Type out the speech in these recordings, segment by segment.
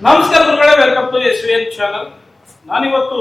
ನಮಸ್ಕಾರ ಗುರುಗಳೇ welcome to S V N channel ನಾನಿವತ್ತು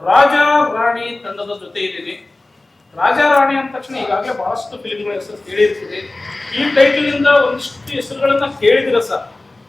ರಾಜ ರಾಣಿ ತಂಡದ ಜೊತೆ ಇದ್ದೀನಿ. ರಾಜ ರಾಣಿ ಅಂದ ತಕ್ಷಣ ಈಗಾಗಲೇ ಬಹಳಷ್ಟು ಫಿಲ್ಮ್ಗಳ ಹೆಸರು ಕೇಳಿರ್ತೀವಿ ಈ ಟೈಟಲ್ ಇಂದ ಒಂದಿಷ್ಟು ಹೆಸರುಗಳನ್ನ ಕೇಳಿದಿರ ಸರ್?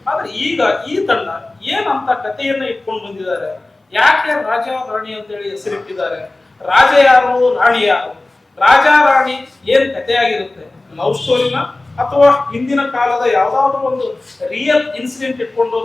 ಆದ್ರೆ ಈಗ ಈ ತಂಡ ಏನಂತ ಕಥೆಯನ್ನ ಇಟ್ಕೊಂಡು ಬಂದಿದ್ದಾರೆ? ಯಾಕೆ ರಾಜ ರಾಣಿ ಅಂತ ಹೇಳಿ ಹೆಸರಿಟ್ಟಿದ್ದಾರೆ? ರಾಜ ಯಾರು, ರಾಣಿ ಯಾರು? ರಾಜ ರಾಣಿ ಏನ್ ಕಥೆಯಾಗಿರುತ್ತೆ? ಲವ್ ಸ್ಟೋರಿನ ಅಥವಾ ಹಿಂದಿನ ಕಾಲದ ಯಾವ್ದಾದ್ರು ಒಂದು ರಿಯಲ್ ಇನ್ಸಿಡೆಂಟ್ ಇಟ್ಕೊಂಡು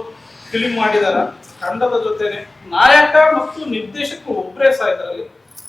ಫಿಲಿಂ ಮಾಡಿದಾರ. ತಂಡದ ಜೊತೆನೆ ನಾಯಕ ಮತ್ತು ನಿರ್ದೇಶಕರು ಒಬ್ಬರೇ ಸಹ ಇದರಲ್ಲಿ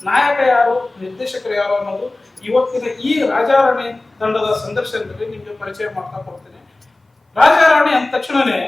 ನಾಯಕ ಯಾರು, ನಿರ್ದೇಶಕರು ಯಾರು ಅನ್ನೋದು ಇವತ್ತಿನ ಈ ರಾಜಾರಾಣಿ ತಂಡದ ಸಂದರ್ಶನದಲ್ಲಿ ನಿಮಗೆ ಪರಿಚಯ ಮಾಡ್ತಾ ಕೊಡ್ತೇನೆ. ರಾಜಾರಾಣಿ ಅಂದ ತಕ್ಷಣನೇ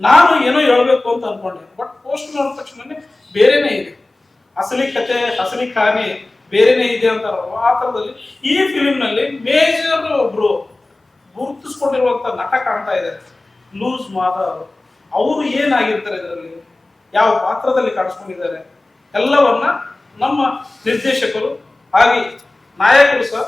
ನಾನು ಏನೋ ಹೇಳ್ಬೇಕು ಅಂತ ಅನ್ಕೊಂಡೆ. ಬಟ್ ಪೋಸ್ಟ್ ನೋಡಿದ ತಕ್ಷಣನೇ ಬೇರೆನೇ ಇದೆ. ಅಸಲಿ ಕತೆ ಅಸಲಿ ಕಹಾನಿ ಬೇರೆನೇ ಇದೆ ಅಂತಾರಲ್ವ ಆ ಥರದಲ್ಲಿ ಈ ಫಿಲಿಮ್ನಲ್ಲಿ ಮೇಜರ್ ಒಬ್ರು ಗುರುತಿಸ್ಕೊಂಡಿರುವಂತ ನಟ ಕಾಣ್ತಾ ಇದೆ ಲೂಸ್ ಮಾಧವ್ ಅವರು ಏನಾಗಿರ್ತಾರೆ ಇದರಲ್ಲಿ? ಯಾವ ಪಾತ್ರದಲ್ಲಿ ಕಾಣಿಸ್ಕೊಂಡಿದ್ದಾರೆ? ಎಲ್ಲವನ್ನ ನಮ್ಮ ನಿರ್ದೇಶಕರು ಹಾಗೆ ನಾಯಕರು ಸಹ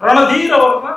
ರಣಧೀರ್ ಅವ್ರನ್ನ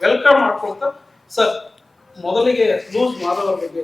ವೆಲ್ಕಮ್ ಮಾಡ್ಕೊಳ್ತಾ ಸರ್ ಮೊದಲಿಗೆ ಲೂಸ್ ಮಾಧವ್ ಬಗ್ಗೆ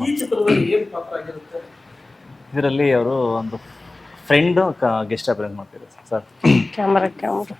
ಈ ಚಿತ್ರದಲ್ಲಿ ಏನ್ ಪಾತ್ರ ಆಗಿರುತ್ತೆ? ಇದರಲ್ಲಿ ಅವರು ಒಂದು ಫ್ರೆಂಡ್ ಗೆಸ್ಟ್ ಅಪಿಯರೆನ್ಸ್ ಮಾಡ್ತಿದ್ದಾರೆ sir camera camera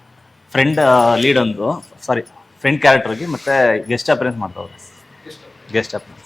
friend lead ಒಂದು ಸಾರಿ ಫ್ರೆಂಡ್ ಕ್ಯಾರೆಕ್ಟರ್ಗೆ ಮತ್ತೆ ಗೆಸ್ಟ್ ಅಪಿಯರೆನ್ಸ್ ಮಾಡ್ತಾವ್ರೆ ಗೆಸ್ಟ್ ಅಪಿಯರೆನ್ಸ್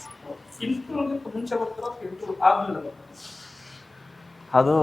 ಇಂಟ್ರೋಗೆ ಮುಂಚೆ ಬರ್ತಾರ ಇಂಟ್ರೋ ಆದ್ಮೇಲೆ ಬರ್ತಾರ ಅದು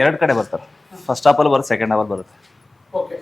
ಎರಡು ಕಡೆ ಬರ್ತಾರೆ. ಫಸ್ಟ್ ಹಾಫಲ್ಲಿ ಬರುತ್ತೆ ಸೆಕೆಂಡ್ ಹಾಫ್ ಬರುತ್ತೆ. ಓಕೆ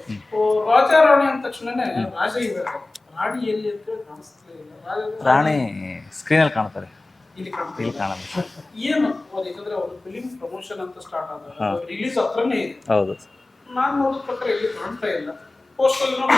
ರಾಜ ರಾಣಿ ಅಂದ ತಕ್ಷಣನೇ ರಾಜ ಇರಬೇಕು ರಾಣಿ ಎಲ್ಲಿ ಅಂತ ಕಾಣಿಸ್ತಿಲ್ಲ ಇಲ್ಲ. ರಾಜ ರಾಣಿ ಸ್ಕ್ರೀನಲ್ಲಿ ಕಾಣ್ತಾರೆ. ಇಲ್ಲಿ ಕಾಣಲ್ಲ. ಏನು? ಅದು ಯಾಕಂದ್ರೆ ಒಂದು ಫಿಲಿಂ ಪ್ರಮೋಷನ್ ಅಂತ ಸ್ಟಾರ್ಟ್ ರಿಲೀಸ್ ಹತ್ರನೇ ಇದೆ. ಹೌದು. ನಾನು ನೋಡಿದ ಪ್ರಕಾರ ಇಲ್ಲಿ ಕಾಣ್ತಾ ಇಲ್ಲ.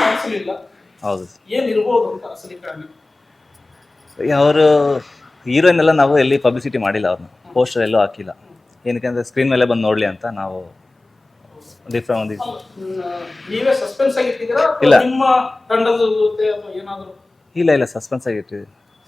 ಕಾಣಿಸಲಿಲ್ಲ. ಹೌದು. ಅಂತ ಅಸಲಿ ಕಾರಣ. ಅವರು ಹೀರೋಯಿನ್ ಎಲ್ಲ ನಾವು ಎಲ್ಲಿ ಪಬ್ಲಿಸಿಟಿ ಮಾಡಿಲ್ಲ ಅವ್ರನ್ನ. ಪೋಸ್ಟರ್ ಎಲ್ಲೂ ಹಾಕಿಲ್ಲ. ಏನಕ್ಕೆ ಅಂದರೆ ಸ್ಕ್ರೀನ್ ಮೇಲೆ ಬಂದು ನೋಡಲಿ ಅಂತ ನಾವು ಡಿಫ್ರೆಂಟ್ ಒಂದು ನೀವೇ ಸಸ್ಪೆನ್ಸ್ ಇಲ್ಲ. ನಿಮ್ಮ ತಂಡದ ಜೊತೆ ಅಥವಾ ಏನಾದ್ರು? ಇಲ್ಲ ಇಲ್ಲ ಸಸ್ಪೆನ್ಸ್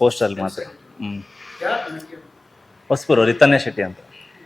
ಪೋಸ್ಟರ್ ಅಲ್ಲಿ ಮಾತ್ರ. ಹ್ಞೂ ಯಾರು ನನಗೆ ಹೊಸಬರು ರಿತನ್ಯ ಶೆಟ್ಟಿ ಅಂತ.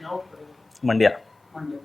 ಯಾವ ಕಡೆ ಮಂಡ್ಯ. ಮಂಡ್ಯ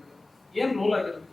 ಏನ್ ರೂಲ್ ಆಗಿರುತ್ತೆ?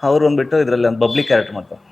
ಅವ್ರು ಬಂದ್ಬಿಟ್ಟು ಇದರಲ್ಲಿ ಒಂದು ಬಬ್ಲಿ ಕ್ಯಾರೆಕ್ಟರ್ ಮಾಡ್ತಾರೆ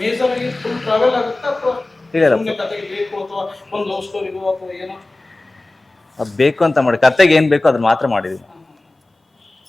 ಮೇಜರ್ ಆಗಿ ಫುಲ್ ಟ್ರಾವೆಲ್ ಆಗುತ್ತಾ ಅಥವಾ ಇಲ್ಲ ಇಲ್ಲ. ಸುಮ್ನೆ ಕತೆಗೆ ಬೇಕು ಅಥವಾ ಒಂದು ಲವ್ ಸ್ಟೋರಿಗೋ ಅಥವಾ ಏನೋ. ಅದು ಬೇಕು ಅಂತ ಮಾಡಿ. ಕತೆಗೆ ಏನು ಬೇಕೋ ಅದನ್ನ ಮಾತ್ರ ಮಾಡಿದ್ವಿ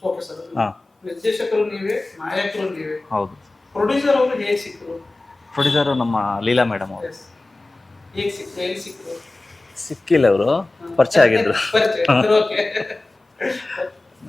ಓಕೆ ಸರ್ ಹಾಂ. ನಿರ್ದೇಶಕರು ನೀವೇ ನಾಯಕರು ನೀವೇ. ಹೌದು. ಪ್ರೊಡ್ಯೂಸರ್ ಅವರು ಹೇಗೆ ಸಿಕ್ಕರು ಪ್ರೊಡ್ಯೂಸರು ನಮ್ಮ ಲೀಲಾ ಮೇಡಮ್ ಅವರು. Yes. ಹೇಗೆ ಸಿಕ್ಕರು ಎಲ್ಲಿ ಸಿಕ್ಕರು ಸಿಕ್ಕಿಲ್ಲ ಅವರು. ಪರಿಚಯ ಆಗಿದ್ರು. ಪರಿಚಯ. ಓಕೆ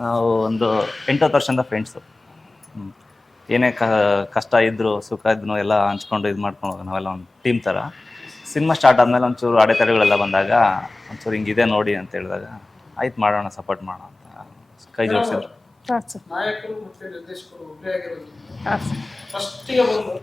ನಾವು ಒಂದು ಎಂಟತ್ತು ವರ್ಷದಿಂದ ಫ್ರೆಂಡ್ಸು ಏನೇ ಕ ಕಷ್ಟ ಇದ್ರು ಸುಖ ಇದ್ರು ಎಲ್ಲ ಹಂಚ್ಕೊಂಡು ಇದು ಮಾಡ್ಕೊಂಡು ಹೋಗೋಣ ನಾವೆಲ್ಲ ಒಂದು ಟೀಮ್ ಥರ ಸಿನಿಮಾ ಸ್ಟಾರ್ಟ್ ಆದಮೇಲೆ ಒಂಚೂರು ಅಡೆತಡೆಗಳೆಲ್ಲ ಬಂದಾಗ ಒಂಚೂರು ಹಿಂಗಿದೆ ನೋಡಿ ಅಂತ ಹೇಳಿದಾಗ ಆಯ್ತು ಮಾಡೋಣ ಸಪೋರ್ಟ್ ಮಾಡೋಣ ಅಂತ ಕೈ ಜೋಡಿಸಿದ್ರು. ಹಾಂ ಸರ್. ನಾಯಕರು ಮತ್ತೆ ನಿರ್ದೇಶಕರು ಒಬ್ಬರೇ ಆಗಿರೋದು. ಹಾಂ ಸರ್. ಫಸ್ಟಿಗೆ ಬಂದು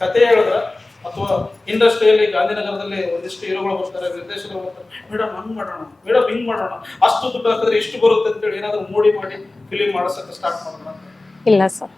ಕತೆ ಹೇಳಿದ್ರ? ಅಥವಾ ಇಂಡಸ್ಟ್ರಿಯಲ್ಲಿ ಗಾಂಧಿನಗರದಲ್ಲಿ ಒಂದಿಷ್ಟು ಹೀರೋಗಳು ಬರ್ತಾರೆ ನಿರ್ದೇಶಕರು ಬರ್ತಾರೆ. ಮೇಡಮ್ ಹಂಗ್ ಮಾಡೋಣ. ಮೇಡಮ್ ಹಿಂಗ್ ಮಾಡೋಣ. ಅಷ್ಟು ದುಡ್ಡು ಹಾಕಿದ್ರೆ ಎಷ್ಟು ಬರುತ್ತೆ ಅಂತೇಳಿ ಏನಾದ್ರು ಮೋಡಿ ಮಾಡಿ ಫಿಲಿಂ ಮಾಡಿಸಕ್ಕೆ ಸ್ಟಾರ್ಟ್ ಮಾಡಿದ್ರ ಇಲ್ಲ ಸರ್.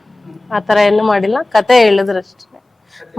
ಆ ಥರ ಏನು ಮಾಡಿಲ್ಲ. ಕತೆ ಹೇಳಿದ್ರು ಅಷ್ಟೇ.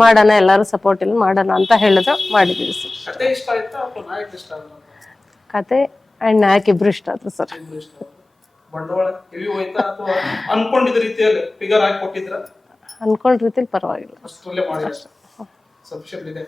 ಮಾಡೋಣ ಎಲ್ಲರೂ ಸಪೋರ್ಟ್ ಇಲ್ಲ ಮಾಡೋಣ ಅಂತ ಹೇಳಿದ್ರು ಮಾಡಿದ್ದೀವಿ ಸರ್. ಕತೆ ಇಷ್ಟ ಆಯ್ತಾ ಅಥವಾ ನಾಯಕ ಇಷ್ಟ ಆದ್ರ? ಕತೆ ಆ್ಯಂಡ್ ನಾಯಕ್ ಇಬ್ರು ಇಷ್ಟ ಆದ್ರು ಸರ್. ಇಬ್ರು ಇಷ್ಟ ಆದ್ರು? ಬಂಡವಾಳ ಹೆವಿ ಹೋಯ್ತಾ ಅಥವಾ ಅನ್ಕೊಂಡಿದ್ದ ರೀತಿಯಲ್ಲಿ ಫಿಗರ್ ಹಾಕಿ ಕೊಟ್ಟಿದ್ರ ಅನ್ಕೊಂಡ್ ರೀತಿಲಿ ಪರವಾಗಿಲ್ಲ. ಅಷ್ಟರಲ್ಲೇ ಮಾಡಿದ್ರ ಸಫಿಷಿಯಂಟ್ ಇದೆ.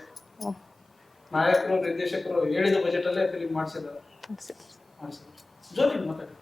ನಾಯಕರು ನಿರ್ದೇಶಕರು ಹೇಳಿದ ಬಜೆಟ್ ಅಲ್ಲೇ ಫಿಲ್ಮ್ ಮಾಡಿಸಿದ್ದಾರೆ. ಮಾಡಿಸಿದ್ರು ಜೋರಿ ಮಾತಾಡಿ.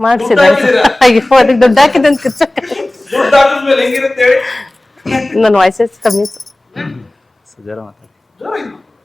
ಮಾಡಿಸಿದ್ದಾರೆ. ಹಾಕಿದ್ದೀರಾ? ಅಯ್ಯೋ ಅದಕ್ಕೆ ದುಡ್ಡು ಹಾಕಿದೆ ಅಂತ ದುಡ್ಡು ಹಾಕಿದ್ಮೇಲೆ ಹೆಂಗಿರುತ್ತೆ ಹೇಳಿ? ನನ್ನ ವಾಯ್ಸಸ್ ಕಮ್ಮಿ ಸುಜಾರ ಮಾತಾಡಿ.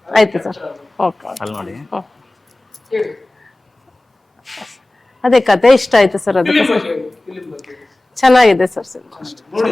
ಆಯ್ತು ಸರ್ ಓಕೆ ಅಲ್ಲಿ ನೋಡಿ. ಹೇಳಿ ಅದೇ ಕತೆ ಇಷ್ಟ ಆಯ್ತು ಸರ್ ಅದಕ್ಕೆ. ಫಿಲಿಂ ಬಗ್ಗೆ ಫಿಲಿಂ ಬಗ್ಗೆ ಚೆನ್ನಾಗಿದೆ ಸರ್ ಸಿನಿಮಾ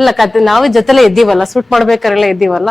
ಇಲ್ಲ ಕತೆ ನಾವು ಜೊತೆಲೆ ಇದ್ದೀವಲ್ಲ ಶೂಟ್ ಮಾಡ್ಬೇಕಾರೆಲ್ಲ ಇದ್ದೀವಲ್ಲ.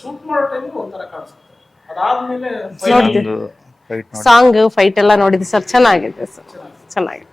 ಶೂಟ್ ಮಾಡೋ ಟೈಮಿಗೆ ಒಂಥರ ಕಾಣಿಸುತ್ತೆ. ಅದಾದ್ಮೇಲೆ ಒಂದು ಫೈಟ್ ನೋಡಿ. ಸಾಂಗ್ ಫೈಟ್ ಎಲ್ಲ ನೋಡಿದ್ವಿ ಸರ್ ಚೆನ್ನಾಗಿದೆ ಸರ್ ಚೆನ್ನಾಗಿದೆ.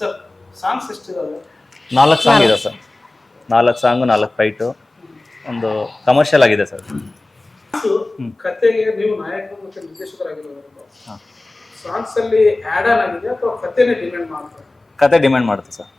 ಸರ್ ಸಾಂಗ್ಸ್ ಎಷ್ಟಿದಾವೆ? ನಾಲ್ಕು ಸಾಂಗ್ ಇದೆ ಸರ್. ನಾಲ್ಕು ಸಾಂಗು ನಾಲ್ಕು ಫೈಟು ಒಂದು ಕಮರ್ಷಿಯಲ್ ಆಗಿದೆ ಸರ್. ಕಥೆಗೆ ಕತೆಗೆ ನೀವು ನಾಯಕರು ಮತ್ತು ನಿರ್ದೇಶಕರಾಗಿರೋದ್ರಿಂದ ಹಾಂ. ಸಾಂಗ್ಸ್ ಅಲ್ಲಿ ಆಡ್ ಆನ್ ಆಗಿದೆ ಅಥವಾ ಕತೆನೇ ಡಿಮ್ಯಾಂಡ್ ಮಾಡ್ತಾರೆ ಕತೆ ಡಿಮ್ಯಾಂಡ್ ಮಾಡುತ್ತೆ ಸರ್.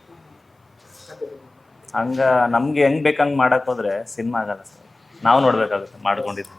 ಹಂಗ ನಮ್ಗೆ ಹೆಂಗ್ ಬೇಕಂಗ್ ಮಾಡಕ್ ಹೋದ್ರೆ ಸಿನಿಮಾ ಆಗಲ್ಲ ಸರ್. ನಾವು ನೋಡ್ಬೇಕಾಗುತ್ತೆ ಮಾಡ್ಕೊಂಡಿದ್ದು.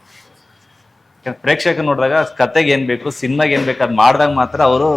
ಯಾಕಂದ್ರೆ ಪ್ರೇಕ್ಷಕರು ನೋಡಿದಾಗ ಕತೆಗೆ ಏನ್ ಬೇಕು ಸಿನಿಮಾಗೆ ಏನ್ ಬೇಕು ಅದು ಮಾಡಿದಾಗ ಮಾತ್ರ ಅವರು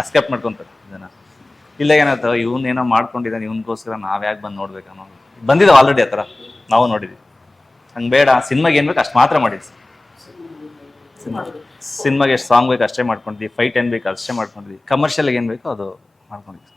ಅಸ್ಕೆಪ್ಟ್ ಮಾಡ್ಕೊಂತಾರೆ ಇದನ್ನ ಇಲ್ಲ ಏನಾಯ್ತು? ಇವನ್ ಏನೋ ಮಾಡ್ಕೊಂಡಿದ್ದಾನೆ, ಇವನ್ಗೋಸ್ಕರ ನಾವ್ ಯಾಕೆ ಬಂದು ನೋಡ್ಬೇಕು ಅನ್ನೋ ಬಂದಿದ್ದಾವೆ ಆಲ್ರೆಡಿ ಆ ಥರ. ನಾವು ನೋಡಿದ್ವಿ. ಹಂಗೆ ಬೇಡ, ಸಿನಿಮಾಗೆ ಏನ್ ಬೇಕು ಅಷ್ಟು ಮಾತ್ರ ಮಾಡಿದ್ವಿ. ಸಿನಿಮಾಗೆ ಎಷ್ಟು ಸಾಂಗ್ ಬೇಕು ಅಷ್ಟೇ ಮಾಡ್ಕೊಂಡಿದ್ವಿ. ಫೈಟ್ ಏನು ಬೇಕು ಅಷ್ಟೇ ಮಾಡ್ಕೊಂಡಿದ್ವಿ. ಕಮರ್ಷಿಯಲ್ ಏನು ಬೇಕು ಅದು ಮಾಡ್ಕೊಂಡಿದ್ವಿ.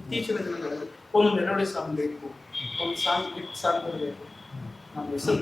ಇತ್ತೀಚಿನ ಒಂದು ಮೆಲೋಡಿ ಸಾಂಗ್ ಬೇಕು, ಒಂದು ಸಾಂಗ್ ಹಿಟ್ ಸಾಂಗ್ ನಾನು ಹೆಸರು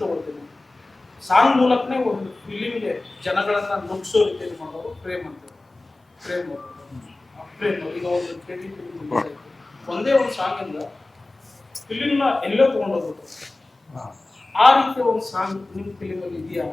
ಸಾಂಗ್ ಮೂಲಕನೇ ಒಂದು ಫಿಲಿಮ್ಗೆ ಜನಗಳನ್ನ ನುಗ್ಸೋ ರೀತಿಯಲ್ಲಿ ಮಾಡೋರು ಪ್ರೇಮ್ ಅಂತ ಪ್ರೇಮ್ ಪ್ರೇಮ್ ಈಗ ಒಂದು ಫಿಲಿಮ್ ಒಂದೇ ಒಂದು ಸಾಂಗಿಂದ ಫಿಲಿಮ್ನ ಎಲ್ಲೋ ತಗೊಂಡೋಗ್ಬಿಟ್ಟು ಆ ರೀತಿಯ ಒಂದು ಸಾಂಗ್ ನಿಮ್ಮ ಫಿಲಿಮಲ್ಲಿ ಇದೆಯಾ?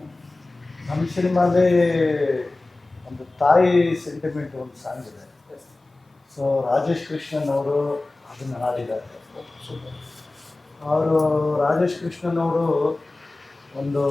ನಮ್ಮ ಸಿನಿಮಾದಲ್ಲಿ ಒಂದು ತಾಯಿ ಸೆಂಟಿಮೆಂಟ್ ಒಂದು ಸಾಂಗ್ ಇದೆ. ಸೊ ರಾಜೇಶ್ ಕೃಷ್ಣನ್ ಅವರು ಅದನ್ನು ಹಾಡಿದ್ದಾರೆ. ಅವರು ರಾಜೇಶ್ ಕೃಷ್ಣನ್ ಅವರು ಒಂದು,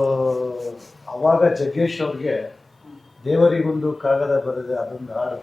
ಅವಾಗ ಜಗ್ಗೇಶ್ ಅವ್ರಿಗೆ ದೇವರಿಗೊಂದು ಕಾಗದ ಬರೆದ ಅದೊಂದು ಹಾಡು.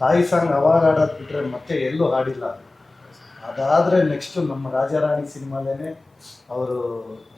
ತಾಯಿ ಸಾಂಗ್ ಅವಾಗ ಹಾಡೋದು ಬಿಟ್ಟರೆ ಮತ್ತೆ ಎಲ್ಲೂ ಹಾಡಿಲ್ಲ ಅದು. ಅದಾದರೆ ನೆಕ್ಸ್ಟು ನಮ್ಮ ರಾಜಾರಾಣಿ ಸಿನಿಮಾಲೇನೆ ಅವರು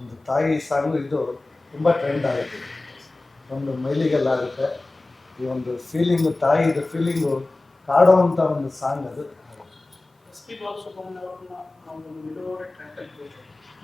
ಒಂದು ತಾಯಿ ಸಾಂಗು ಇದು ತುಂಬ ಟ್ರೆಂಡ್ ಆಗುತ್ತೆ. ಒಂದು ಮೈಲಿಗೆಲ್ಲ ಆಗುತ್ತೆ ಈ ಒಂದು ಫೀಲಿಂಗು ತಾಯಿದು ಫೀಲಿಂಗು ಕಾಡುವಂಥ ಒಂದು ಸಾಂಗ್ ಅದು.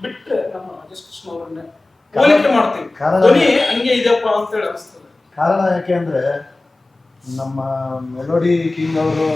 ಬಿಟ್ಟರೆ ನಮ್ಮ ರಾಜೇಶ್ ಕೃಷ್ಣ ಅವರನ್ನೇ ಹೋಲಿಕೆ ಮಾಡ್ತೀವಿ ಕಾರಣ- ಧ್ವನಿ ಹಂಗೆ ಇದೆಯಪ್ಪ ಅಂತೇಳಿ ಅನಿಸ್ತದೆ. ಕಾರಣ ಯಾಕೆ ಅಂದ್ರೆ ನಮ್ಮ ಮೆಲೋಡಿ ಕಿಂಗ್ ಅವರು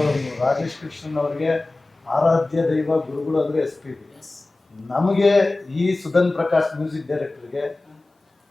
ರಾಜೇಶ್ ಕೃಷ್ಣನ್ ಅವ್ರಿಗೆ ಆರಾಧ್ಯ ದೈವ ಗುರುಗಳು ಅಂದ್ರೆ ಎಸ್ ಪಿ ಬಿ ನಮಗೆ ಈ ಸುಧನ್ ಪ್ರಕಾಶ್ ಮ್ಯೂಸಿಕ್ ಡೈರೆಕ್ಟರ್ಗೆ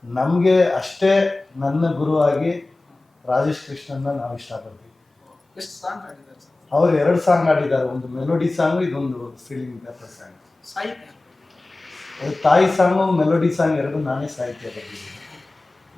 ನಮಗೆ ಅಷ್ಟೇ ನನ್ನ ಗುರುವಾಗಿ ರಾಜೇಶ್ ಕೃಷ್ಣನ್ನ ನಾವು ಇಷ್ಟಪಡ್ತೀವಿ. ಎಷ್ಟು ಸಾಂಗ್ ಸರ್? ಅವರು ಎರಡು ಸಾಂಗ್ ಆಡಿದ್ದಾರೆ ಒಂದು ಮೆಲೋಡಿ ಸಾಂಗ್ ಇದೊಂದು ಫೀಲಿಂಗ್ ಪೇಪರ್ ಸಾಂಗ್ ಸಾಹಿತ್ಯ. ಅದು ತಾಯಿ ಸಾಂಗು ಮೆಲೋಡಿ ಸಾಂಗ್ ಎರಡು ನಾನೇ ಸಾಹಿತ್ಯ ಬರೆದಿದ್ದೀನಿ.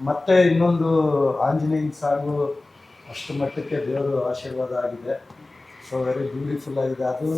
ಮತ್ತೆ ಇನ್ನೊಂದು ಆಂಜನೇಯನ್ ಸಾಂಗು ಅಷ್ಟು ಮಟ್ಟಕ್ಕೆ ದೇವರು ಆಶೀರ್ವಾದ ಆಗಿದೆ. ಸೊ ವೆರಿ ಬ್ಯೂಟಿಫುಲ್ ಆಗಿದೆ. ಅದು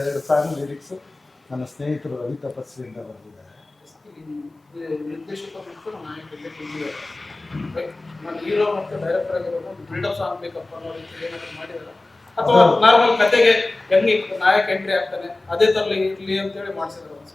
ಎರಡು ಸಾಂಗ್ ಲಿರಿಕ್ಸು ನನ್ನ ಸ್ನೇಹಿತರು ರವಿ ತಪಸ್ವಿಯಿಂದ ಬರೆದಿದ್ದಾರೆ. ಅಥವಾ ನಾರ್ಮಲ್ ಕತೆಗೆ ಹೆಂಗೆ ನಾಯಕ ಎಂಟ್ರಿ ಆಗ್ತಾನೆ. ಅದೇ ತರಲಿ ಇರ್ಲಿ ಅಂತೇಳಿ ಮಾಡಿಸಿದ್ರು ಒಂದು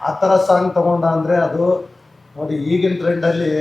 ಆ ಥರ ಸಾಂಗ್ ತಗೊಂಡ ಅಂದರೆ ಅದು ನೋಡಿ ಈಗಿನ ಟ್ರೆಂಡಲ್ಲಿ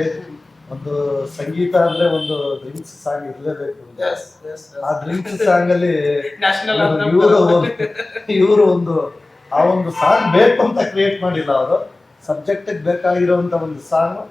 ಒಂದು ಸಂಗೀತ ಅಂದ್ರೆ ಒಂದು ಡ್ರಿಂಕ್ಸ್ ಸಾಂಗ್ ಇರಲೇಬೇಕು. ಎಸ್ ಎಸ್ ಆ ಡ್ರಿಂಕ್ಸ್ ಸಾಂಗ್ ಅಲ್ಲಿ ಇವರು ಇವರು ಒಂದು ಆ ಒಂದು ಸಾಂಗ್ ಬೇಕು ಅಂತ ಕ್ರಿಯೇಟ್ ಮಾಡಿಲ್ಲ ಅವರು. ಸಬ್ಜೆಕ್ಟ್ ಬೇಕಾಗಿರುವಂತ ಒಂದು ಸಾಂಗ್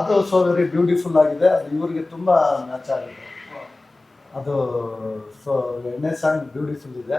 ಅದು ಸೊ ವೆರಿ ಬ್ಯೂಟಿಫುಲ್ ಆಗಿದೆ. ಅದು ಇವರಿಗೆ ತುಂಬಾ ಮ್ಯಾಚ್ ಆಗಿದೆ. ಅದು ಸೊ ಎಣ್ಣೆ ಸಾಂಗ್ ಬ್ಯೂಟಿಫುಲ್ ಇದೆ.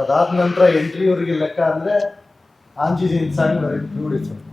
ಅದಾದ ನಂತರ ಎಂಟ್ರಿ ಇವರಿಗೆ ಲೆಕ್ಕ ಅಂದರೆ ಆಂಜಿನೇಯನ್ ಸಾಂಗ್ ಬ್ಯೂಟಿಫುಲ್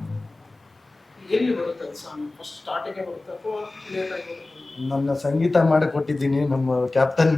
ಎಲ್ಲಿ ಬರುತ್ತೆ ಸಾಂಗ್ ಫಸ್ಟ್ ಸ್ಟಾರ್ಟಿಗೆ ಬರುತ್ತೆ ಅಥವಾ ಲೇಟ್ ಆಗಿ ಬರುತ್ತೆ? ನನ್ನ ಸಂಗೀತ ಮಾಡಿ ಕೊಟ್ಟಿದ್ದೀನಿ ನಮ್ಮ ಕ್ಯಾಪ್ಟನ್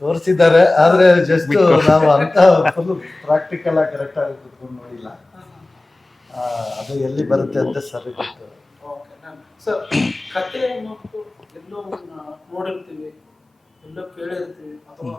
ತೋರಿಸಿದ್ದಾರೆ ಆದ್ರೆ ಜಸ್ಟ್ ನಾವು ಅಂತ ಫುಲ್ ಪ್ರಾಕ್ಟಿಕಲ್ ಆಗಿ ಕರೆಕ್ಟ್ ಆಗಿ ಕೂತ್ಕೊಂಡು ನೋಡಿಲ್ಲ. ಆ, ಅದು ಎಲ್ಲಿ ಬರುತ್ತೆ ಅಂತ ಸರಿ ಗೊತ್ತು. ಓಕೆ ಸರ್ ಕತೆ ಮತ್ತು ಎಲ್ಲೋ ನೋಡಿರ್ತೀವಿ ಎಲ್ಲೋ ಕೇಳಿರ್ತೀವಿ ಅಥವಾ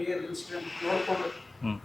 ರಿಯಲ್ ಇನ್ಸಿಡೆಂಟ್ ನೋಡ್ಕೊಂಡು.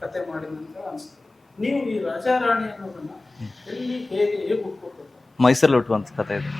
ಕತೆ ಮಾಡಿದಂತ ಅನಿಸ್ತದೆ ನೀವು ಈ ರಾಜಾರಾಣಿ ಅನ್ನೋದನ್ನ ಎಲ್ಲಿ ಹೇಗೆ ಹೇಗೆ ಹುಡ್ಕೋಬೇಕು ಮೈಸೂರಲ್ಲಿ ಹುಟ್ಟುವಂಥ ಕತೆ ಇದೆ.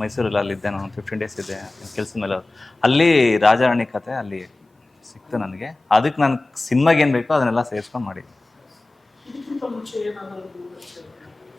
ಮೈಸೂರಲ್ಲಿ ಅಲ್ಲಿದ್ದೆ ನಾನು ಫಿಫ್ಟೀನ್ ಡೇಸ್ ಇದೆ. ಕೆಲಸದ ಮೇಲೆ ಅಲ್ಲಿ ರಾಜಾರಾಣಿ ಕತೆ ಅಲ್ಲಿ ಸಿಕ್ತು ನನಗೆ. ಅದಕ್ಕೆ ನಾನು ಸಿನಿಮಾಗೆ ಏನು ಬೇಕೋ ಅದನ್ನೆಲ್ಲ ಸೇರಿಸ್ಕೊಂಡು ಮಾಡಿದ್ದೆ.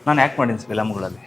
ನಾನು ಯಾಕೆ ಮಾಡಿದ್ದೀನಿ ಫಿಲಮ್ಗಳಲ್ಲಿ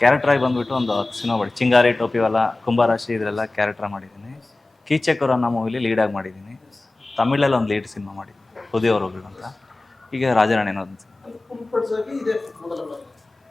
ಕ್ಯಾರೆಕ್ಟ್ರಾಗಿ ಬಂದ್ಬಿಟ್ಟು ಒಂದು ಹತ್ತು ಸಿನಿಮಾ ಮಾಡಿ ಚಿಂಗಾರಿ ಟೋಪಿವಾಲ ಕುಂಭರಾಶಿ ಇದರೆಲ್ಲ ಕ್ಯಾರೆಕ್ಟರ್ ಮಾಡಿದ್ದೀನಿ. ಕೀಚಕರು ಅನ್ನೋ ಮೂವಿಲಿ ಲೀಡಾಗಿ ಮಾಡಿದ್ದೀನಿ. ತಮಿಳಲ್ಲಿ ಒಂದು ಲೀಡ್ ಸಿನಿಮಾ ಮಾಡಿದ್ದೀನಿ. ಹುದಿಯವರು ಒಬ್ರು ಅಂತ ಈಗ ರಾಜರಾಣಿ ಅನ್ನೋದು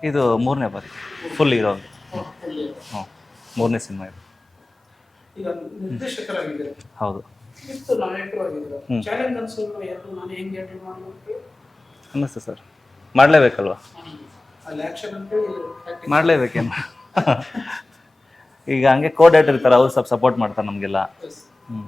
ಇದೆ ಮೂರನೇ ಬಾರಿ. ಫುಲ್ ಇರೋ ಹ್ಞೂ ಮೂರನೇ ಸಿನಿಮಾ ಇದು. ಹೌದು. ಅನ್ನಿಸ್ತು ಸರ್. ಮಾಡಲೇಬೇಕಲ್ವಾ. ಮಾಡಲೇಬೇಕೇನು? ಈಗ ಹಂಗೆ ಕೋಡೇಟ್ ಇರ್ತಾರೆ ಅವ್ರು ಸ್ವಲ್ಪ ಸಪೋರ್ಟ್ ಮಾಡ್ತಾರೆ ನಮಗೆಲ್ಲ. ಹ್ಞೂ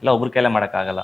ಇಲ್ಲ ಒಬ್ರ ಕೈಲೇ ಮಾಡೋಕ್ಕಾಗಲ್ಲ.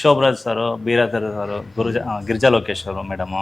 ಶೋಭರಾಜ್ ಸರು ಬೀರಾಧರ್ ಸರು ಗುರುಜ ಗಿರಿಜಾ ಲೋಕೇಶ್ ಅವರು ಮೇಡಮು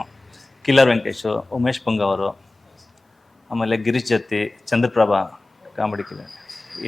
ಕಿಲ್ಲರ್ ವೆಂಕಟೇಶು ಉಮೇಶ್ ಪುಂಗ್ ಅವರು ಆಮೇಲೆ ಗಿರೀಶ್ ಜತ್ತಿ ಚಂದ್ರಪ್ರಭಾ ಕಾಮಿಡಿ ಕಿಲ್ಲರ್.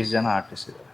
ಇಷ್ಟು ಜನ ಆರ್ಟಿಸ್ಟ್ ಇದ್ದಾರೆ.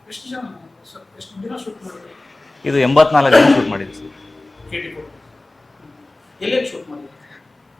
ಇದು ಎಂಬತ್ನಾಲ್ಕು ಜನ ಶೂಟ್ ಮಾಡಿದ್ವಿ. ಸರ್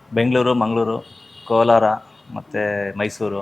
ಬೆಂಗಳೂರು ಮಂಗಳೂರು ಕೋಲಾರ ಮತ್ತು ಮೈಸೂರು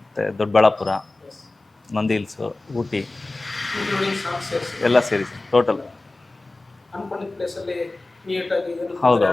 ಮತ್ತು ದೊಡ್ಡಬಳ್ಳಾಪುರ ನಂದಿ ಹಿಲ್ಸು ಊಟಿ ಎಲ್ಲ ಸೇರಿ ಟೋಟಲ್ ನೀಟಾಗಿ ಏನು ಹೌದು.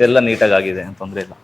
ಎಲ್ಲ ನೀಟಾಗಿ ಆಗಿದೆ ತೊಂದರೆ ಇಲ್ಲ.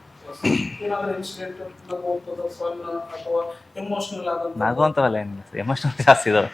ನಗುವಂಥವೆಲ್ಲ ಏನಿಲ್ಲ ಸರ್ ಎಮೋಷನಲ್ ಜಾಸ್ತಿ ಇದಾವೆ.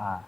ಹಾಂ.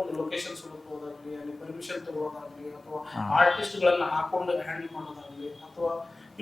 ಒಂದು ಲೊಕೇಶನ್ಸ್ ಹುಡುಕೋದಾಗ್ಲಿ ಅಲ್ಲಿ ಪರ್ಮಿಷನ್ ತಗೊಳ್ಳೋದಾಗ್ಲಿ ಅಥವಾ ಆರ್ಟಿಸ್ಟ್ ಗಳನ್ನ ಹಾಕೊಂಡು ಹ್ಯಾಂಡಲ್ ಮಾಡೋದಾಗ್ಲಿ ಅಥವಾ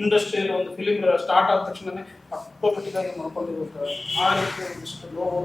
ಇಂಡಸ್ಟ್ರಿಯಲ್ಲಿ ಒಂದು ಫಿಲಿಮ್ ಸ್ಟಾರ್ಟ್ ಆದ ತಕ್ಷಣನೇ ಆಟೋಮೆಟಿಕ್ ಆಗಿ ಮಾಡ್ಕೊಂಡಿರ್ತಾರೆ ಆ ರೀತಿ ಒಂದಿಷ್ಟು ನೋವು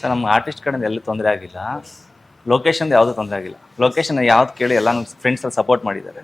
ಸರ್ ನಮ್ಮ ಆರ್ಟಿಸ್ಟ್ ಕಡೆಯಿಂದ ಎಲ್ಲೂ ತೊಂದರೆ ಆಗಿಲ್ಲ. ಲೊಕೇಶನ್ದು ಯಾವುದೂ ತೊಂದರೆ ಆಗಿಲ್ಲ. ಲೊಕೇಶನ್ ಯಾವ್ದು ಕೇಳಿ ಎಲ್ಲ ನಮ್ಮ ಫ್ರೆಂಡ್ಸಲ್ಲಿ ಸಪೋರ್ಟ್ ಮಾಡಿದ್ದಾರೆ.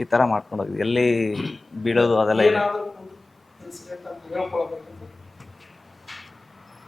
ಈ ಥರ ಮಾಡ್ಕೊಂಡು ಹೋಗಿದ್ವಿ. ಎಲ್ಲಿ ಬೀಳೋದು ಅದೆಲ್ಲ ಇಲ್ಲ.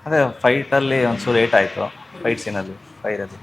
ಅದೇ ಫೈಟಲ್ಲಿ ಒಂಚೂರು ಏಟ್ ಆಯಿತು. ಫೈಟ್ ಸೀನಲ್ಲಿ ಫೈರಲ್ಲಿ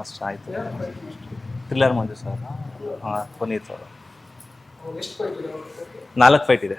ಅಷ್ಟು ಆಯಿತು. ಥ್ರಿಲ್ಲರ್ ಮಂಜು ಸರ್ ಹಾಂ ಪುನೀತ್ ಅವರು ನಾಲ್ಕು ಫೈಟ್ ಇದೆ.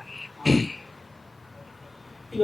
ಈಗ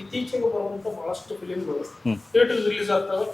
ಇತ್ತೀಚೆಗೆ ಬರುವಂತ ಬಹಳಷ್ಟು ಫಿಲಿಮ್ಗಳು. ಥಿಯೇಟರ್ ರಿಲೀಸ್ ಆಗ್ತವೆ.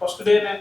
ಫಸ್ಟ್ ಡೇನೆ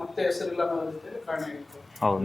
ಮತ್ತೆ ಹೆಸರಿಲ್ಲ ಅನ್ನೋದಕ್ಕೆ ಕಾರಣ.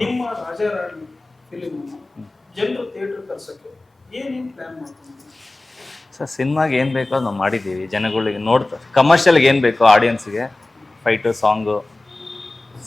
ನಿಮ್ಮ ರಾಜಾರಾಣಿ ಫಿಲಿಮ್ ಜನರು ಥಿಯೇಟರ್ ತರ್ಸಕ್ಕೆ ಏನೇನು ಪ್ಲಾನ್ ಮಾಡ್ಕೊಂಡು ಸರ್ ಸಿನಿಮಾಗೆ ಏನು ಬೇಕೋ ಅದು ನಾವು ಮಾಡಿದ್ದೀವಿ. ಜನಗಳಿಗೆ ನೋಡ್ತಾ ಕಮರ್ಷಿಯಲ್ಗೆ ಏನು ಬೇಕೋ ಆಡಿಯನ್ಸ್ಗೆ ಫೈಟು ಸಾಂಗು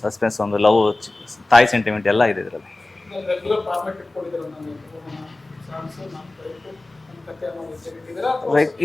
ಸಸ್ಪೆನ್ಸ್ ಒಂದು ಲವ್ ತಾಯಿ ಸೆಂಟಿಮೆಂಟ್ ಎಲ್ಲ ಇದೆ ಇದರಲ್ಲಿ.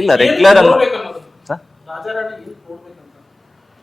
ಇಲ್ಲ, ರೆಗ್ಯುಲರ್ ನೋಡ್ಬೇಕಂತ?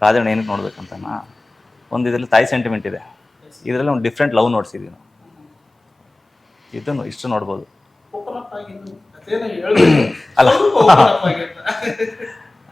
ರಾಜಣ್ಣ ಏನಕ್ಕೆ ನೋಡ್ಬೇಕಂತನಾ? ಒಂದು ಇದರಲ್ಲಿ ತಾಯಿ ಸೆಂಟಿಮೆಂಟ್ ಇದೆ. ಇದರಲ್ಲಿ ಒಂದು ಡಿಫ್ರೆಂಟ್ ಲವ್ ನೋಡ್ಸಿದ್ದೀವಿ ನಾವು. ಇದನ್ನು ಇಷ್ಟು ನೋಡ್ಬೋದು. ಅಲ್ಲ.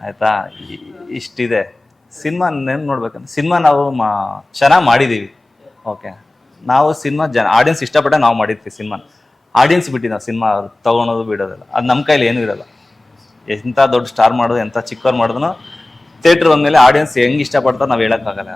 ಆಯ್ತಾ? ಇಷ್ಟಿದೆ. ಸಿನಿಮಾ ನೆನ್ ನೋಡ್ಬೇಕಂದ್ರೆ ಸಿನಿಮಾ ನಾವು ಮಾ ಚೆನ್ನಾಗಿ ಮಾಡಿದ್ದೀವಿ ಓಕೆ. ನಾವು ಸಿನಿಮಾ ಜನ ಆಡಿಯನ್ಸ್ ಇಷ್ಟಪಟ್ಟೆ ನಾವು ಮಾಡಿದ್ವಿ ಸಿನಿಮಾ ಆಡಿಯನ್ಸ್ ಬಿಟ್ಟು ನಾವು ಸಿನಿಮಾ ತಗೊಳೋದು ಬಿಡೋದಿಲ್ಲ. ಅದು ನಮ್ಮ ಕೈಲಿ ಏನೂ ಇರಲ್ಲ. ಎಂಥ ದೊಡ್ಡ ಸ್ಟಾರ್ ಮಾಡೋದು ಎಂಥ ಚಿಕ್ಕವ್ರು ಮಾಡಿದ್ರು ಥಿಯೇಟ್ರ್ ಬಂದಮೇಲೆ ಆಡಿಯನ್ಸ್ ಹೆಂಗೆ ಇಷ್ಟಪಡ್ತಾರೆ ನಾವು ಹೇಳೋಕ್ಕಾಗಲ್ಲ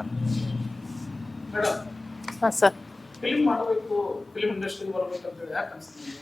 ಸರ್. ಫಿಲ್ಮ್ ಮಾಡಬೇಕು ಫಿಲ್ಮ್ ಇಂಡಸ್ಟ್ರಿಗೆ ಬರ್ಬೇಕಂತ ಹೇಳಿ ಯಾಕೆ ಅನ್ಸುತ್ತೆ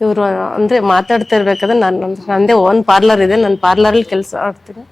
ಇವರು ಅಂದರೆ ಮಾತಾಡ್ತಿರ್ಬೇಕಾದ್ರೆ ನಾನು ಒಂದು ನಂದೇ ಓನ್ ಪಾರ್ಲರ್ ಇದೆ ನಾನು ಪಾರ್ಲರಲ್ಲಿ ಕೆಲಸ ಮಾಡ್ತೀನಿ.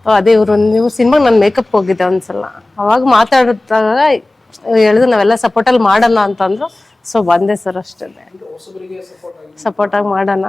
ಆ, ಅದೇ ಇವರು ನೀವು ಸಿನಿಮಾಗೆ ನಾನು ಮೇಕಪ್ ಹೋಗಿದ್ದೆ ಒಂದ್ಸಲ. ಅವಾಗ ಮಾತಾಡಿದಾಗ ಹೇಳಿದ್ರು ನಾವೆಲ್ಲ ಸಪೋರ್ಟಲ್ಲಿ ಮಾಡೋಣ ಅಂತಂದ್ರು ಸೊ ಬಂದೆ ಸರ್ ಅಷ್ಟೇ. ಸಪೋರ್ಟಾಗಿ ಮಾಡೋಣ.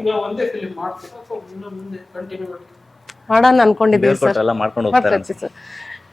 ಈಗ ಒಂದೇ ಫಿಲ್ಮ್ ಮಾಡ್ತೀರಾ ಅಥವಾ ಇನ್ನು ಮುಂದೆ ಕಂಟಿನ್ಯೂ ಮಾಡಿ ಮಾಡೋಣ ಅನ್ಕೊಂಡಿದ್ದೀವಿ ಸರ್ ದೇವ್ರ ಎಲ್ಲ ಮಾಡ್ಕೊಂಡು ಹೋಗ್ತಾರೆ ಸರ್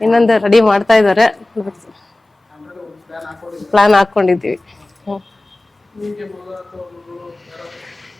ಇನ್ನೊಂದು ರೆಡಿ ಮಾಡ್ತಾ ಇದ್ದಾರೆ ಪ್ಲಾನ್ ಹಾಕೊಂಡಿದ್ದೀರಾ ಪ್ಲಾನ್ ಹಾಕ್ಕೊಂಡಿದ್ದೀವಿ ಹ್ಞೂ ನಿಮಗೆ ಮಗ ಅಥವಾ ಮಗಳು ಯಾರಾದ್ರೂ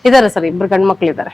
ಇದ್ದಾರೆ ಸರ್ ಇಬ್ರು ಗಂಡು ಮಕ್ಳು ಇದ್ದಾರೆ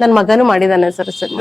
ನನ್ನ ಮಗನೂ ಮಾಡಿದಾನೆ ಸರ್ ಸರ್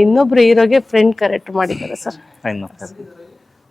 ಇನ್ನೊಬ್ರು ಹೀರೋಗೆ ಫ್ರೆಂಡ್ ಕರೆಕ್ಟ್ ಮಾಡಿದ್ದಾರೆ ಸರ್.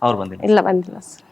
ಅವ್ರು ಬಂದಿಲ್ಲ. ಇಲ್ಲ ಬಂದಿಲ್ಲ ಸರ್.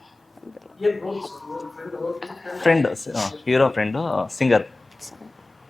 ಏನ್ role sir? Friend hero friend hero friend singer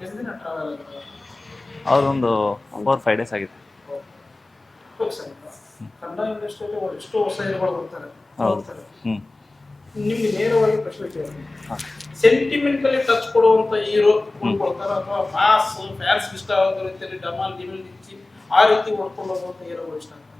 ಎಷ್ಟು ದಿನ ಟ್ರಾವೆಲ್ ಆಗಿದೆ ಅವ್ರೊಂದು ಫೋರ್ ಫೈವ್ ಡೇಸ್ ಆಗಿದೆ. ಕನ್ನಡ ಇಂಡಸ್ಟ್ರಿಯಲ್ಲಿ ಅವ್ರು ಎಷ್ಟೋ ಹೊಸ ಹೀರೋಗಳು ಬರ್ತಾರೆ. ಹೌದು. ಹೋಗ್ತಾರೆ ಹ್ಞೂ ನಿಮ್ಗೆ ನೇರವಾಗಿ ಪ್ರಶ್ನೆ ಕೇಳ್ತೀನಿ. ಸೆಂಟಿಮೆಂಟಲಿ ಟಚ್ ಕೊಡುವಂತ ಹೀರೋ ಅಥವಾ ಮಾಸ್ ಫ್ಯಾನ್ಸ್ ಇಷ್ಟ ಆಗೋ ರೀತಿಯಲ್ಲಿ ಡಮಾಲ್ ಡಿಮಿಲ್ ಇಚ್ಚಿ ಆ ರೀತಿ ಹೊಡ್ಕೊಂಡು ಹೋಗುವಂತ ಹೀರೋಗಳು ಇಷ್ಟ ಆಗ್ತಾರೆ.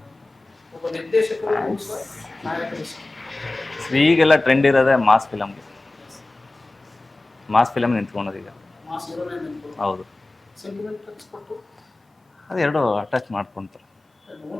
ಒಬ್ಬ ನಿರ್ದೇಶಕರು ಸಹ ನಾಯಕರು ಸಹ ಈಗೆಲ್ಲ ಟ್ರೆಂಡ್ ಇರೋದೆ ಮಾಸ್ ಫಿಲಮ್ಗೆ ಮಾಸ್ ಫಿಲಮ್ ನಿಂತ್ಕೊಂಡೋದೀಗ ಈಗ. ಮಾಸ್ ಹೀರೋನೇ ಹೌದು. ಸೆಂಟಿಮೆಂಟ್ ಟಚ್ ಕೊಟ್ಟು ಅದು ಎರಡು ಅಟ್ಯಾಚ್ ಮಾಡ್ಕೊತಾರೆ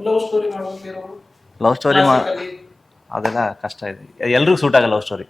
ಲವ್ ಸ್ಟೋರಿ ಲವ್ ಮಾ ಅದೆಲ್ಲ ಕಷ್ಟ ಇದೆ. ಎಲ್ರಿಗೂ ಸೂಟ್ ಆಗಲ್ಲ ಲವ್ ಸ್ಟೋರಿ.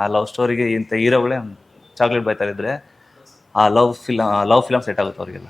ಆ ಲವ್ ಸ್ಟೋರಿಗೆ ಇಂಥ ಹೀರೋಗಳೇ ಚಾಕ್ಲೇಟ್ ಬೈತಾರಿದ್ರೆ ಆ love film love film set ಆಗುತ್ತೆ ಅವರಿಗೆಲ್ಲ.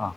ಹಾಂ.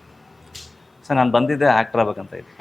ಸರ್ ನಾನು ಬಂದಿದ್ದೆ ಆ್ಯಕ್ಟರ್ ಆಗ್ಬೇಕಂತ ಇದೆ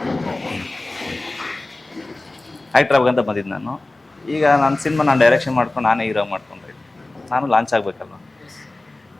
ಆ್ಯಕ್ಟರ್ ಆಗ್ಬೇಕಂತ ಬಂದಿದ್ದು ನಾನು. ಈಗ ನನ್ನ ಸಿನಿಮಾ ನಾನು ಡೈರೆಕ್ಷನ್ ಮಾಡ್ಕೊಂಡು ನಾನೇ ಹೀರೋ ಮಾಡ್ಕೊಂಡ್ರೆ. ನಾನು ಲಾಂಚ್ ಆಗಬೇಕಲ್ವ?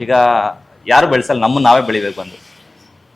ಈಗ ಯಾರು ಬೆಳೆಸಲ್ಲ ನಮ್ಮನ್ನು ನಾವೇ ಬೆಳಿಬೇಕು ಬಂದು.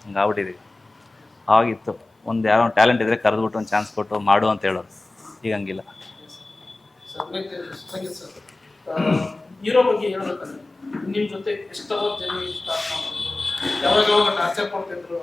ಹಂಗೆ ಆಗ್ಬಿಟ್ಟಿದ್ದೀವಿ ಆವಾಗಿತ್ತು ಒಂದು ಯಾರೋ ಒಂದು ಟ್ಯಾಲೆಂಟ್ ಇದ್ದರೆ ಕರೆದ್ಬಿಟ್ಟು ಒಂದು ಚಾನ್ಸ್ ಕೊಟ್ಟು ಮಾಡು ಅಂತ ಹೇಳೋರು. ಈಗ ಹಂಗಿಲ್ಲ. ಹೀರೋ ಬಗ್ಗೆ ಹೇಳ್ಬೇಕಂದ್ರೆ ನಿಮ್ ಜೊತೆ ಯಾವಾಗ ಯಾವಾಗ ಕೊಡ್ತಿದ್ರು.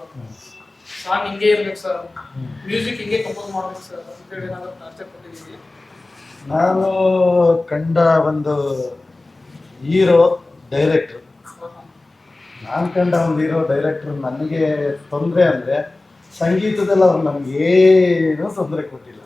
ಸಾಂಗ್ ಹಿಂಗೆ ಇರ್ಬೇಕು ಸರ್ ಮ್ಯೂಸಿಕ್ ಹಿಂಗೆ ಕಂಪೋಸ್ ಮಾಡ್ಬೇಕು ಸರ್ ಅಂತೇಳಿ ಏನಾದ್ರು ಟಾರ್ಚರ್ ಕೊಟ್ಟಿದ್ದೀವಿ ನಾನು ಕಂಡ ಒಂದು ಹೀರೋ ಡೈರೆಕ್ಟ್ರು. ನಾನು ಕಂಡ ಒಂದು ಹೀರೋ ಡೈರೆಕ್ಟ್ರು ನನಗೆ ತೊಂದರೆ ಅಂದರೆ ಸಂಗೀತದಲ್ಲಿ ಅವ್ರು ನಮ್ಗೆ ಏನು ತೊಂದರೆ ಕೊಟ್ಟಿಲ್ಲ.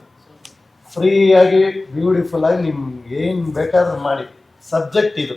ಫ್ರೀಯಾಗಿ ಬ್ಯೂಟಿಫುಲ್ ಆಗಿ ನಿಮ್ಗೆ ಏನು ಬೇಕಾದ್ರೂ ಮಾಡಿ. ಸಬ್ಜೆಕ್ಟ್ ಇದು.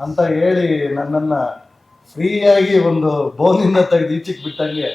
ಅಂತ ಹೇಳಿ ನನ್ನನ್ನು ಫ್ರೀಯಾಗಿ ಒಂದು ಬೋನಿಂದ ತೆಗೆದು ಈಚೆಗೆ ಬಿಟ್ಟಂಗೆ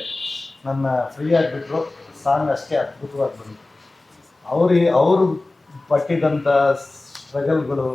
ನನ್ನ ಫ್ರೀಯಾಗಿ ಬಿಟ್ಟರು ಸಾಂಗ್ ಅಷ್ಟೇ ಅದ್ಭುತವಾಗಿ ಬಂತು. ಅವ್ರಿಗೆ ಅವರು ಪಟ್ಟಿದಂಥ ಸ್ಟ್ರಗಲ್ಗಳು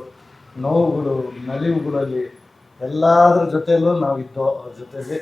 ನೋವುಗಳು, ನಲಿವುಗಳಲ್ಲಿ ಎಲ್ಲದರ ಜೊತೆಯಲ್ಲೂ ನಾವು ಇದ್ದೋ ಅವ್ರ ಜೊತೆಯಲ್ಲಿ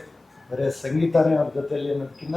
ಬರೀ ಸಂಗೀತನೇ ಅವ್ರ ಜೊತೆಯಲ್ಲಿ ಅನ್ನೋದಕ್ಕಿಂತ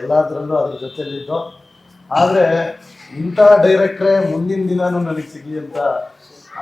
ಎಲ್ಲದರಲ್ಲೂ ಅದ್ರ ಜೊತೆಲಿದ್ದೋ ಆದರೆ ಇಂಥ ಡೈರೆಕ್ಟ್ರೇ ಮುಂದಿನ ದಿನಾನೂ ನನಗೆ ಸಿಗಲಿ ಅಂತ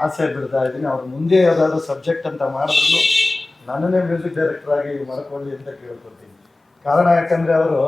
ಆಸೆ ಬಿಡ್ತಾ ಇದ್ದೀನಿ. ಅವ್ರು ಮುಂದೆ ಯಾವುದಾದ್ರು ಸಬ್ಜೆಕ್ಟ್ ಅಂತ ಮಾಡಿದ್ರು ನನ್ನನ್ನೇ ಮ್ಯೂಸಿಕ್ ಡೈರೆಕ್ಟ್ರಾಗಿ ಮಾಡ್ಕೊಳ್ಳಿ ಅಂತ ಕೇಳ್ಕೊತೀನಿ. ಕಾರಣ ಯಾಕಂದರೆ ಅವರು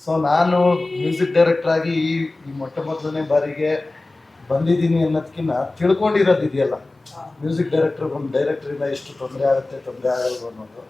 ಸೊ ನಾನು ಮ್ಯೂಸಿಕ್ ಡೈರೆಕ್ಟ್ರಾಗಿ ಈ ಮೊಟ್ಟ ಮೊದಲನೇ ಬಾರಿಗೆ ಬಂದಿದ್ದೀನಿ ಅನ್ನೋದಕ್ಕಿಂತ ತಿಳ್ಕೊಂಡಿರೋದು ಇದೆಯಲ್ಲ. ಮ್ಯೂಸಿಕ್ ಡೈರೆಕ್ಟರ್ ಒಂದು ಡೈರೆಕ್ಟ್ರಿಂದ ಎಷ್ಟು ತೊಂದರೆ ಆಗುತ್ತೆ ತೊಂದರೆ ಆಗೋದು ಅನ್ನೋದು.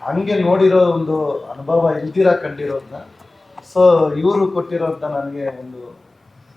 ಹಂಗೆ ನೋಡಿರೋ ಒಂದು ಅನುಭವ ಇಲ್ದಿರ ಕಂಡಿರೋದನ್ನ ಸೊ ಇವರು ಕೊಟ್ಟಿರೋಂಥ ನನಗೆ ಒಂದು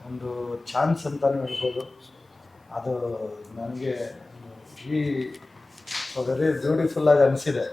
ಒಂದು ಚಾನ್ಸ್ ಅಂತಲೂ ಹೇಳ್ಬೋದು. ಅದು ನನಗೆ ಈ ವೆರಿ ಬ್ಯೂಟಿಫುಲ್ ಆಗಿ ಅನಿಸಿದೆ.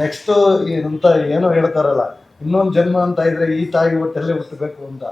ನೆಕ್ಸ್ಟು ಏನಂತ ಏನೋ ಹೇಳ್ತಾರಲ್ಲ ಇನ್ನೊಂದು ಜನ್ಮ ಅಂತ ಇದ್ರೆ ಈ ತಾಯಿ ಹೊಟ್ಟೆಲ್ಲೇ ಹುಟ್ಟಬೇಕು ಅಂತ.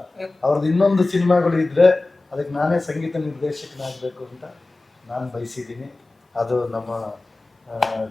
ಅವ್ರದ್ದು ಇನ್ನೊಂದು ಸಿನಿಮಾಗಳು ಇದ್ರೆ ಅದಕ್ಕೆ ನಾನೇ ಸಂಗೀತ ನಿರ್ದೇಶಕನಾಗಬೇಕು ಅಂತ ನಾನು ಬಯಸಿದ್ದೀನಿ. ಅದು ನಮ್ಮ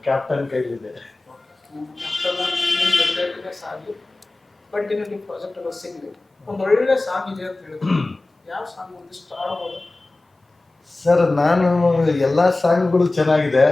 ಕ್ಯಾಪ್ಟನ್ ಕೈಲಿದೆ. ಕಂಟಿನ್ಯೂಟಿ ಪ್ರಾಜೆಕ್ಟ್ ಎಲ್ಲ ಸಿಗಲಿ ಒಂದು ಒಳ್ಳೆ ಸಾಂಗ್ ಇದೆ ಅಂತ ಹೇಳಿದ್ರು ಯಾವ ಸಾಂಗ್ ಒಂದಿಷ್ಟು ಆಡ್ಬೋದು ಸರ್, ನಾನು ಎಲ್ಲ ಸಾಂಗ್ಗಳು ಚೆನ್ನಾಗಿದೆ.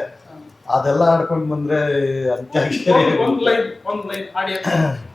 ಅದೆಲ್ಲ ಆಡ್ಕೊಂಡು ಬಂದ್ರೆ ಅಂತ್ಯಾಕ್ಷರಿ ಒಂದು ಲೈನ್ ಒಂದು ಲೈನ್ ಅಂತ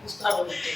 ಇಷ್ಟ ಆಗೋದಿತ್ತು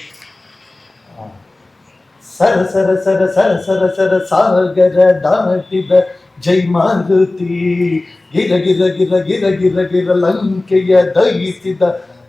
ಸರ ಸರ ಸರ ಸರ ಸರ ಸರ ಸಾಗರ ದಾಟಿದ ಜೈ ಮಾರುತಿ. ಗಿರ ಗಿರ ಗಿರ ಗಿರ ಗಿರ ಗಿರ ಲಂಕೆಯ ದಯಿಸಿದ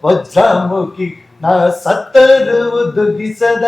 ವಜ್ರಾಮುಖಿ. ನಾ ಸತ್ತರು ಒದಗಿಸದ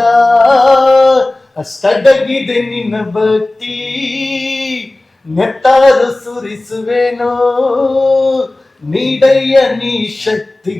ಅಷ್ಟಡಗಿದೆ ನಿನ್ನ ಭಕ್ತಿ. ನೆತ್ತಾರು ಸುರಿಸುವೆನೋ. ನೀಡಯ್ಯ ನೀ ಶಕ್ತಿ.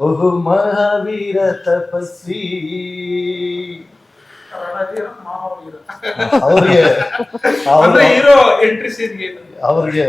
ಓಹೋ ಮಹಾವೀರ ತಪಸ್ವಿ. ಅವ್ರಿಗೆ ಹೀರೋ ಎಂಟ್ರಿ ಸೀನ್ಗೆ ಅವ್ರಿಗೆ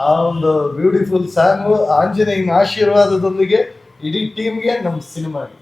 ಆ ಒಂದು ಬ್ಯೂಟಿಫುಲ್ ಸಾಂಗು ಆಂಜನೇಯನ ಆಶೀರ್ವಾದದೊಂದಿಗೆ ಇಡೀ ಟೀಮ್ಗೆ ನಮ್ಮ ಸಿನಿಮಾಗೆ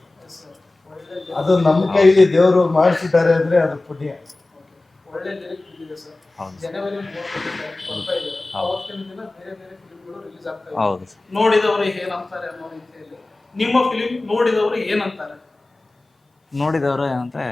ಅದು ನಮ್ಮ ಕೈಲಿ ದೇವರು ಮಾಡಿಸಿದ್ದಾರೆ ಅಂದ್ರೆ ಅದು ಪುಣ್ಯ. ಒಳ್ಳೆ ಲಿರಿಕ್ ಇದೆ ಸರ್. ಜನವರಿ ಮೂವತ್ತೊಂದನೇ ತಾರೀಕು ಬರ್ತಾ ಇದೆ. ಅವತ್ತಿನ ಬೇರೆ ಬೇರೆ ಫಿಲ್ಮ್ಗಳು ರಿಲೀಸ್ ಆಗ್ತಾ ಹೌದು ಸರ್. ನೋಡಿದವರು ಏನಂತಾರೆ ಅನ್ನೋ ರೀತಿಯಲ್ಲಿ. ನಿಮ್ಮ ಫಿಲಿಂ ನೋಡಿದವರು ಏನಂತಾರೆ? ನೋಡಿದವರು ಏನಂದ್ರೆ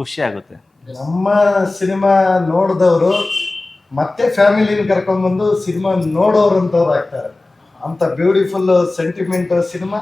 ಖುಷಿ ಆಗುತ್ತೆ ನಮ್ಮ ಸಿನಿಮಾ ನೋಡಿದವರು ಮತ್ತೆ ಫ್ಯಾಮಿಲಿನ ಕರ್ಕೊಂಡ್ಬಂದು ಸಿನಿಮಾ ನೋಡೋರು ಅಂತವ್ರು ಆಗ್ತಾರೆ. ಅಂತ ಬ್ಯೂಟಿಫುಲ್ ಸೆಂಟಿಮೆಂಟ್ ಸಿನಿಮಾ.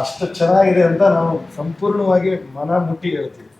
ಅಷ್ಟು ಚೆನ್ನಾಗಿದೆ ಅಂತ ನಾವು ಸಂಪೂರ್ಣವಾಗಿ ಮನ ಮುಟ್ಟಿ ಹೇಳ್ತೀವಿ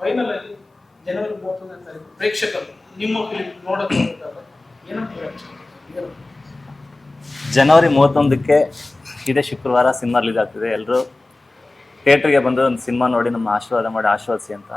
ಫೈನಲ್ ಆಗಿ ಜನವರಿ ಮೂವತ್ತೊಂದನೇ ತಾರೀಕು ಪ್ರೇಕ್ಷಕರು ನಿಮ್ಮ ಫಿಲಿಂ ನೋಡಕ್ಕೆ ಹೋಗ್ತಾರೆ ಏನಂತ ಹೇಳ್ತಾರೆ? ಜನವರಿ ಮೂವತ್ತೊಂದಕ್ಕೆ ಇದೇ ಶುಕ್ರವಾರ ಸಿನಿಮಾ ರಿಲೀಸ್ ಆಗ್ತಿದೆ. ಎಲ್ಲರೂ ಥಿಯೇಟ್ರಿಗೆ ಬಂದು ಒಂದು ಸಿನಿಮಾ ನೋಡಿ ನಮ್ಮ ಆಶೀರ್ವಾದ ಮಾಡಿ ಆಶ್ವಾಸಿ ಅಂತ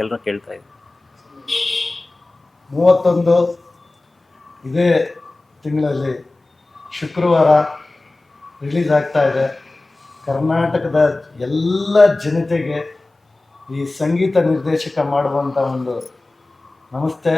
ಎಲ್ಲರೂ ಕೇಳ್ತಾ ಇದ್ದೀವಿ ಮೂವತ್ತೊಂದು ಇದೇ ತಿಂಗಳಲ್ಲಿ ಶುಕ್ರವಾರ ರಿಲೀಸ್ ಆಗ್ತಾ ಇದೆ. ಕರ್ನಾಟಕದ ಎಲ್ಲ ಜನತೆಗೆ ಈ ಸಂಗೀತ ನಿರ್ದೇಶಕ ಮಾಡುವಂಥ ಒಂದು ನಮಸ್ತೆ.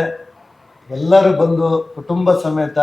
ಎಲ್ಲರೂ ಬಂದು ಕುಟುಂಬ ಸಮೇತ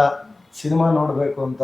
ಸಿನಿಮಾ ನೋಡಬೇಕು ಅಂತ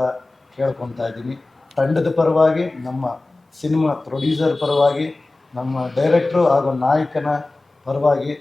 ಕೇಳ್ಕೊತಾ ಇದ್ದೀನಿ. ತಂಡದ ಪರವಾಗಿ ನಮ್ಮ ಸಿನಿಮಾ ಪ್ರೊಡ್ಯೂಸರ್ ಪರವಾಗಿ ನಮ್ಮ ಡೈರೆಕ್ಟ್ರು ಹಾಗೂ ನಾಯಕನ ಪರವಾಗಿ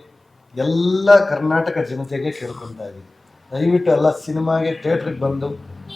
ಎಲ್ಲ ಕರ್ನಾಟಕ ಜನತೆಗೆ ಕೇಳ್ಕೊತಾ ಇದ್ದೀನಿ. ದಯವಿಟ್ಟು ಎಲ್ಲ ಸಿನಿಮಾಗೆ ಥಿಯೇಟ್ರಿಗೆ ಬಂದು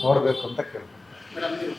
ನೋಡಬೇಕು ಅಂತ ಕೇಳ್ಕೊತೀನಿ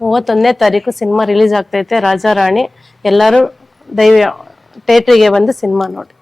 ಮೂವತ್ತೊಂದನೇ ತಾರೀಕು ಸಿನಿಮಾ ರಿಲೀಸ್ ಆಗ್ತೈತೆ ರಾಜಾ ರಾಣಿ. ಎಲ್ಲರೂ ದೈವ ಥಿಯೇಟ್ರಿಗೆ ಬಂದು ಸಿನಿಮಾ ನೋಡಿ.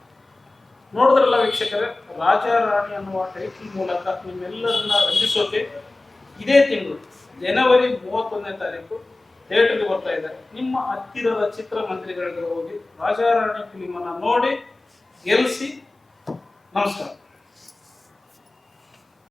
ನೋಡಿದ್ರಲ್ಲ ವೀಕ್ಷಕರೇ ರಾಜ ರಾಣಿ ಅನ್ನುವ ಟೈಟಲ್ ಮೂಲಕ ನಿಮ್ಮೆಲ್ಲರನ್ನ ರಂಜಿಸೋಕೆ ಇದೇ ತಿಂಗಳು ಜನವರಿ ಮೂವತ್ತೊಂದನೇ ತಾರೀಕು ಥಿಯೇಟರ್ಗೆ ಬರ್ತಾ ಇದ್ದಾರೆ. ನಿಮ್ಮ ಹತ್ತಿರದ ಚಿತ್ರಮಂದಿರಗಳಿಗೆ ಹೋಗಿ ರಾಜಾರಾಣಿ ಫಿಲಿಮನ್ನು ನೋಡಿ ಗೆಲ್ಲಿಸಿ. ನಮಸ್ಕಾರ.